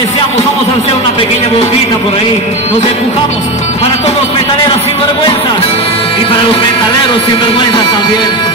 deseamos, vamos a hacer una pequeña bombita por ahí. Nos empujamos para todos los metaleros sin vergüenzas y para los metaleros sin vergüenzas también.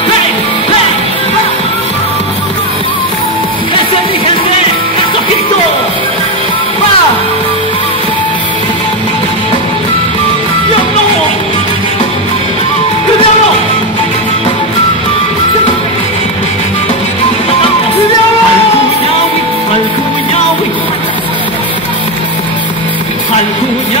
海姑娘，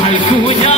海姑娘，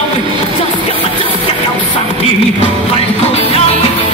咋个嘛咋个要上你？海姑娘，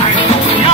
海姑娘，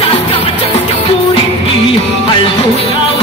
咋个嘛咋个不理你？海姑娘。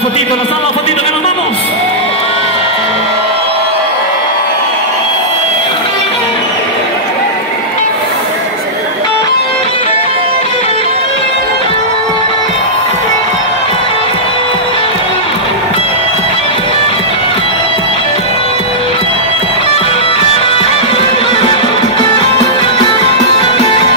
fotito, nos dan la fotito, que nos vamos.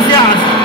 Gracias.